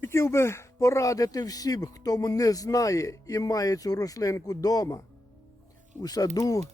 Хотів би порадити всім, хто не знає і має цю рослинку вдома, у саду,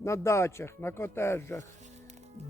на дачах, на котеджах,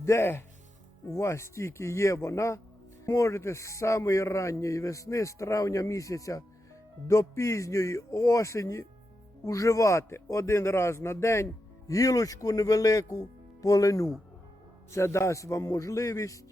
де у вас тільки є вона, можете з самої ранньої весни, з травня місяця до пізньої осені уживати один раз на день гілочку невелику полину. Це дасть вам можливість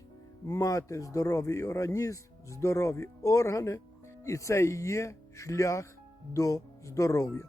мати здоровий організм, здорові органи, і це і є шлях до здоров'я.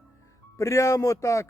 Прямо так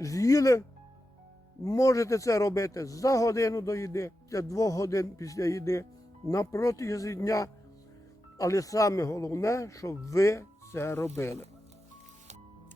з'їли, можете це робити за годину до їди, для двох годин після їди, на протязі дня. Але саме головне, щоб ви це робили.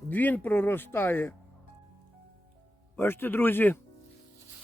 Він проростає. Бачите, друзі,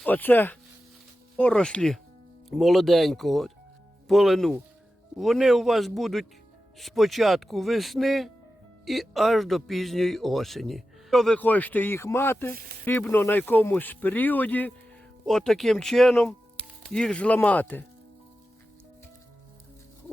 оце порослі молоденького полину. Вони у вас будуть з початку весни і аж до пізньої осені. Якщо ви хочете їх мати, потрібно на якомусь періоді отаким чином їх зламати.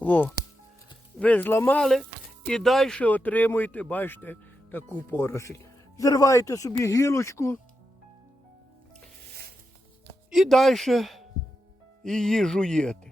О, ви зламали і далі отримуєте, бачите, таку поросль. Зриваєте собі гілочку і далі її жуєте.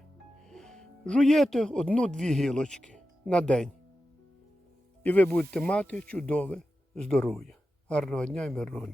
Жуєте одну-дві гілочки на день. І ви будете мати чудове здоров'я. Гарного дня і мирного.